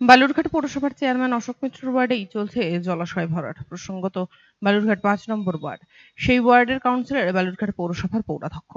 বালুরঘাট পৌরসভার চেয়ারম্যান অশোক মিত্র ওয়ার্ডেই চলছে জলাশয় ভরাট, প্রসঙ্গত বালুরঘাট পাঁচ নম্বর ওয়ার্ড। সেই ওয়ার্ডের কাউন্সিলর বালুরঘাট পৌরসভার পৌরাধ্যক্ষ।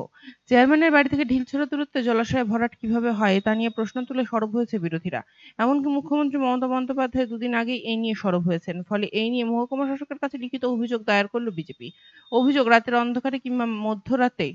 চেয়ারম্যানের বাড়ি থেকে ঢিলছোড়া দূরত্বে জলাশয়ে ভরাট কীভাবে হয় তা নিয়ে প্রশ্ন তুলে সরব হয়েছে বিরোধীরা। এমনকি মুখ্যমন্ত্রী মমতা বন্দ্যোপাধ্যায় দুদিন আগেই এই নিয়ে সরব হয়েছেন, ফলে এই নিয়ে মহকুমা শাসকের কাছে লিখিত অভিযোগ দায়ের করল বিজেপি। অভিযোগ রাতের অন্ধকারে কিংবা মধ্যরাতে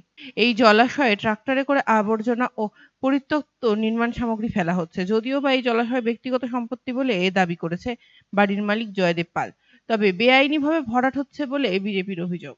এই জলাশয়ে ট্রাক্টরে করে আবর্জনা ও পরিত্যক্ত নির্মাণ সামগ্রী ফেলা হচ্ছে। যদিও বা এই জলাশয় ব্যক্তিগত সম্পত্তি বলে এ দাবি করেছে বাড়ির মালিক জয়দেব পাল, তবে বেআইনিভাবে ভরাট হচ্ছে বলে বিজেপির অভিযোগ।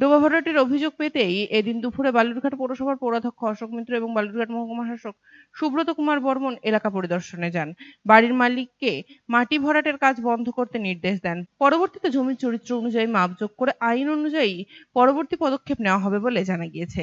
ডোবা ভরাটের অভিযোগ পেতেই এদিন দুপুরে বালুরঘাট পৌরসভার পৌরাধ্যক্ষ অশোক মিত্র এবং বালুরঘাট মহকুমা শাসক সুব্রত কুমার বর্মন এলাকা পরিদর্শনে যান। বাড়ির মালিককে মাটি ভরাটের কাজ বন্ধ করতে নির্দেশ দেন। পরবর্তীতে জমির চরিত্র অনুযায়ী মাপযোগ করে আইন অনুযায়ী পরবর্তী পদক্ষেপ নেওয়া হবে বলে জানা গিয়েছে।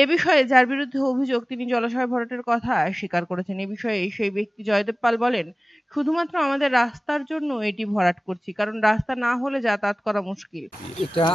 এ বিষয়ে যার বিরুদ্ধে অভিযোগ, তিনি জলাশয় ভরাটের কথা স্বীকার করেছেন। এ বিষয়ে সেই ব্যক্তি জয়দেব পাল বলেন, শুধুমাত্র আমাদের রাস্তার জন্য এটি ভরাট করছি, কারণ রাস্তা না হলে যাতায়াত করা মুশকিল। এটা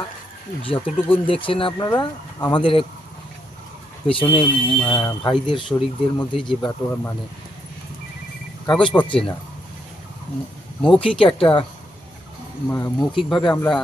যতটুকুন দেখছেন আপনারা, আমাদের পেছনে ভাইদের, শরিকদের মধ্যে যে বাটোয়ার মানে কাগজপত্রে না, মৌখিক একটা মৌখিকভাবে আমরা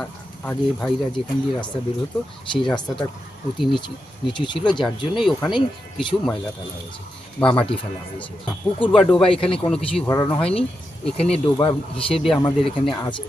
আগে ভাইরা যেখান দিয়ে রাস্তা বের হতো, সেই রাস্তাটা অতি নিচু নিচু ছিল, যার জন্যই ওখানেই কিছু ময়লা ফেলা হয়েছে বা মাটি ফেলা হয়েছে। পুকুর বা ডোবা এখানে কোনো কিছুই ভরানো হয়নি। এখানে ডোবা হিসেবে আমাদের এখানে আছে।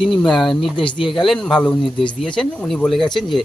তিনি নির্দেশ দিয়ে গেলেন ভালো নির্দেশ দিয়েছেন। উনি বলে গেছেন যে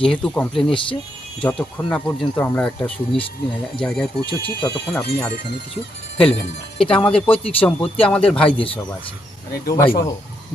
যেহেতু কমপ্লেন এসছে যতক্ষণ না পর্যন্ত আমরা একটা সুনিশ্চিত জায়গায় পৌঁছচ্ছি ততক্ষণ আপনি আর এখানে কিছু ফেলবেন না। এটা আমাদের পৈতৃক সম্পত্তি আমাদের ভাইদের সব আছে। মানে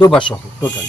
ডোবা সহ? টোটাল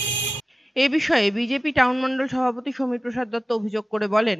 এ বিষয়ে বিজেপি টাউন মণ্ডল সভাপতি সমীর প্রসাদ দত্ত অভিযোগ করে বলেন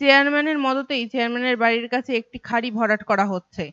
চেয়ারম্যানের মদতেই চেয়ারম্যানের বাড়ির কাছে একটি খাড়ি ভরাট করা হচ্ছে।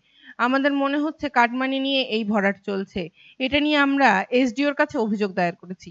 আমাদের মনে হচ্ছে কাটমানি নিয়ে এই ভরাট চলছে। এটা নিয়ে আমরা এসডিওর কাছে অভিযোগ দায়ের করেছি।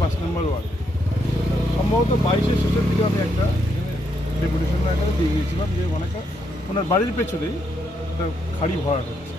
পাঁচ নম্বর ওয়ার্ড। সম্ভবত বাইশের শেষের দিকে আমি একটা ডেপুটেশন আকারে দিয়ে গিয়েছিলাম যে অনেকটা ওনার বাড়ির পেছনেই একটা খাড়ি ভরাট হচ্ছে।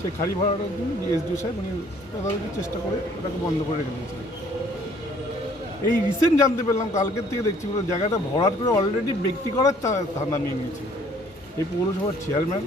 সেই খাড়ি ভরাটের জন্য এসডিও সাহেব উনি তদারকি চেষ্টা করে ওটাকে বন্ধ করে রেখে দিয়েছিলেন। এই রিসেন্ট জানতে পারলাম কালকের থেকে দেখছি পুরো জায়গাটা ভরাট করে অলরেডি ব্যক্তি করার ধান্দা নিয়ে নিয়েছে। এই পৌরসভার চেয়ারম্যান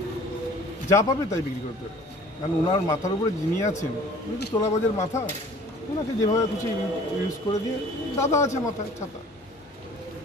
যা পাবে তাই বিক্রি করতে হবে। কারণ ওনার মাথার উপরে যিনি আছেন, উনি তো তোলাবাজের মাথা। ওনাকে যেভাবে কিছু ইউজ করে দিয়ে ছাতা আছে মাথায়, ছাতা।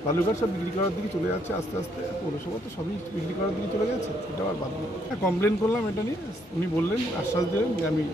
বালুঘাট সব বিক্রি করার দিকে চলে যাচ্ছে আস্তে আস্তে। পৌরসভা তো সবই বিক্রি করার দিকে চলে গেছে, এটা আবার বাদ হ্যাঁ কমপ্লেন করলাম এটা নিয়ে, উনি বললেন, আশ্বাস দিলেন যে আমি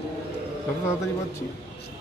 যত তাড়াতাড়ি পাচ্ছি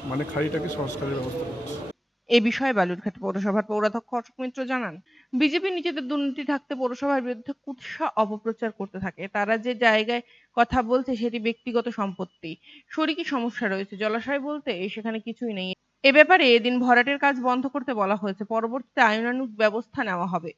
মানে খাড়িটাকে সংস্কারের ব্যবস্থা করছি। এ বিষয়ে বালুরঘাট পৌরসভার পৌরাধ্যক্ষ অশোক মিত্র জানান, বিজেপি নিজেদের দুর্নীতি থাকতে পৌরসভার বিরুদ্ধে কুৎসা অপপ্রচার করতে থাকে। তারা যে জায়গায় কথা বলছে সেটি ব্যক্তিগত সম্পত্তি। শরিকি সমস্যা রয়েছে। জলাশয় বলতে সেখানে কিছুই নেই। এ ব্যাপারে এদিন ভরাটের কাজ বন্ধ করতে বলা হয়েছে। পরবর্তীতে আইনানুগ ব্যবস্থা নেওয়া হবে।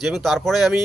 যে এবং তারপরে আমি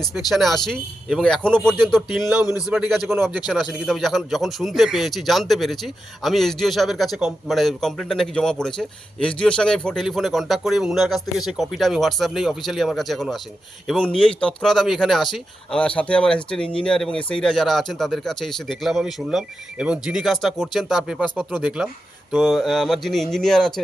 ইন্সপেকশানে আসি এবং এখনও পর্যন্ত টিল নাও মিউনিসিপ্যালিটির কাছে কোনো অবজেকশন আসেনি। কিন্তু আমি যখন যখন শুনতে পেয়েছি, জানতে পেরেছি, আমি এসডিও সাহেবের কাছে মানে কমপ্লেনটা নাকি জমা পড়েছে। এসডিওর সঙ্গে আমি টেলিফোনে কন্ট্যাক্ট করি এবং উনার কাছ থেকে সেই কপিটা আমি হোয়াটসঅ্যাপ নেই অফিসিয়ালি আমার কাছে এখনও আসেনি। এবং নিয়েই তৎক্ষণাৎ আমি এখানে আসি। আমার সাথে আমার অ্যাসিস্ট্যান্ট ইঞ্জিনিয়ার এবং এসআইরা যারা আছেন, তাদের কাছে এসে দেখলাম আমি, শুনলাম এবং যিনি কাজটা করছেন, তার পেপারসপত্র দেখলাম। তো আমার যিনি ইঞ্জিনিয়ার আছেন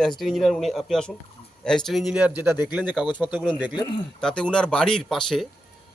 অ্যাসিস্ট্যান্ট ইঞ্জিনিয়ার উনি, আপনি আসুন। অ্যাসিস্ট্যান্ট ইঞ্জিনিয়ার যেটা দেখলেন যে কাগজপত্রগুলো দেখলেন তাতে উনার বাড়ির পাশে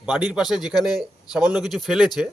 বাড়ির পাশে যেখানে সামান্য কিছু ফেলেছে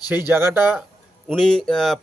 সেই জায়গাটা উনি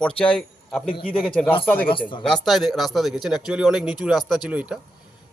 পর্যায় আপনি কি দেখেছেন? রাস্তা দেখেছেন? রাস্তায় রাস্তা দেখেছেন। অ্যাকচুয়ালি অনেক নিচু রাস্তা ছিল এটা।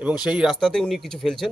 এবং সেই রাস্তাতে উনি কিছু ফেলছেন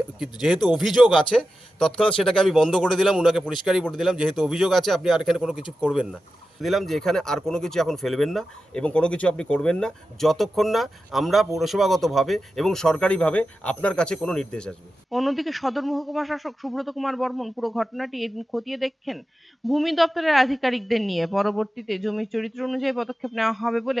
যেহেতু অভিযোগ আছে তৎক্ষণাৎ সেটাকে আমি বন্ধ করে দিলাম উনাকে পরিষ্কারই বলে দিলাম যেহেতু অভিযোগ আছে আপনি আর এখানে কোনো কিছু করবেন না। দিলাম যে এখানে আর কোনো কিছু এখন ফেলবেন না এবং কোনো কিছু আপনি করবেন না। যতক্ষণ না আমরা পৌরসভাগতভাবে এবং সরকারিভাবে আপনার কাছে কোনো নির্দেশ আসবে। অন্যদিকে সদর মহকুমা শাসক সুব্রত কুমার বর্মন পুরো ঘটনাটি এদিন খতিয়ে দেখছেন। ভূমি দপ্তরের আধিকারিকদের নিয়ে পরবর্তীতে জমির চরিত্র অনুযায়ী পদক্ষেপ নেওয়া হবে বলে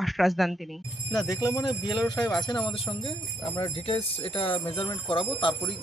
আশ্বাস দেন তিনি। না দেখলাম মানে বিএলআর সাহেব আছেন আমাদের সঙ্গে। আমরা ডিটেলস এটা মেজারমেন্ট করাবো তারপরেই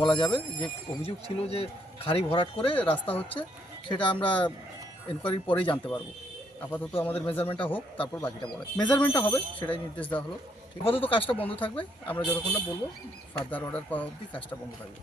বলা যাবে। যে অভিযোগ ছিল যে খাড়ি ভরাট করে রাস্তা হচ্ছে সেটা আমরা এনকোয়ারির পরেই জানতে পারব। আপাতত আমাদের মেজারমেন্টটা হোক, তারপর বাকিটা বলে মেজারমেন্টটা হবে, সেটাই নির্দেশ দেওয়া হলো। আপাতত কাজটা বন্ধ থাকবে, আমরা যতক্ষণ না বলব ফার্দার অর্ডার পাওয়া অবধি কাজটা বন্ধ থাকবে।